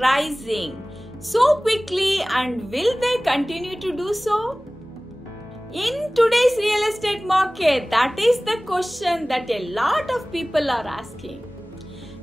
rising so quickly and will they continue to do so? In today's real estate market, that is the question that a lot of people are asking.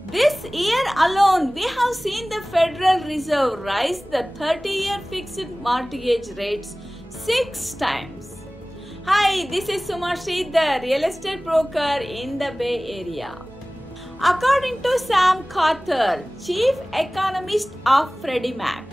This year alone, we have seen the Federal Reserve rise the 30 year fixed mortgage rates six times. Hi, this is Suma the real estate broker in the Bay Area. According to Sam Khater, chief economist of Freddie Mac,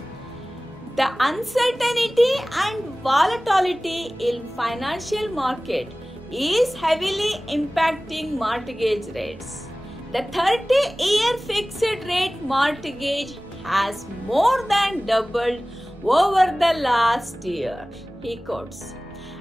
the uncertainty and volatility in financial market is heavily impacting mortgage rates. The 30 year fixed rate mortgage has more than doubled over the last year, he quotes.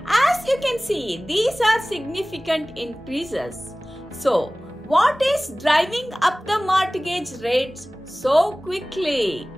As you can see, these are significant increases. So, what is driving up the mortgage rates so quickly?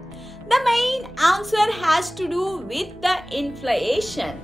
The main answer has to do with the inflation.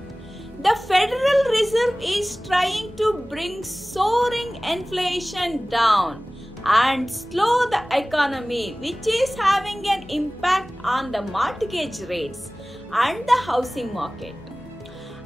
The Federal Reserve is trying to bring soaring inflation down and slow the economy, which is having an impact on the mortgage rates and the housing market.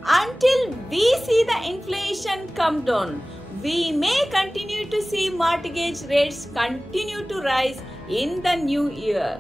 Until we see the inflation come down, we may continue to see mortgage rates continue to rise in the new year.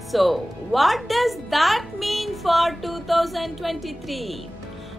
So, what does that mean for 2023?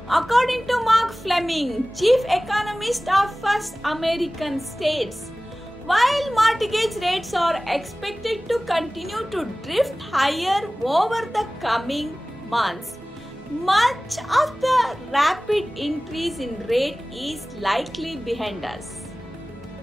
According to Mark Fleming, chief economist of First American States, while mortgage rates are expected to continue to drift higher over the coming months, much of the rapid increase in rate is likely behind us.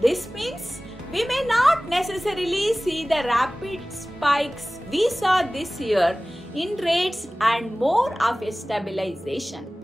This means we may not necessarily see the rapid spikes we saw this year in rates and more of a stabilization.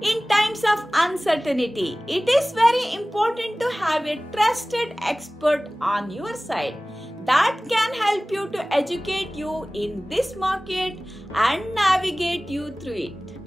In times of uncertainty, it is very important to have a trusted expert on your side that can help you to educate you in this market and navigate you through it.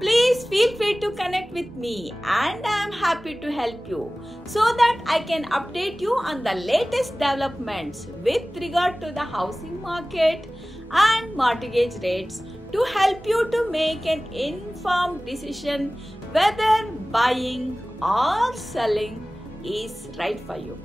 Please feel free to connect with me and I am happy to help you so that I can update you on the latest developments with regard to the housing market and mortgage rates to help you to make an informed decision whether buying or selling is right for you.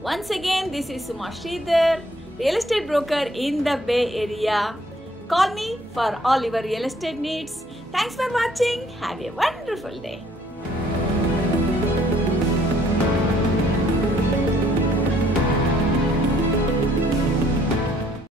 Once again, this is Suma Sridhar, real estate broker in the Bay Area. Call me for all your real estate needs. Thanks for watching. Have a wonderful day.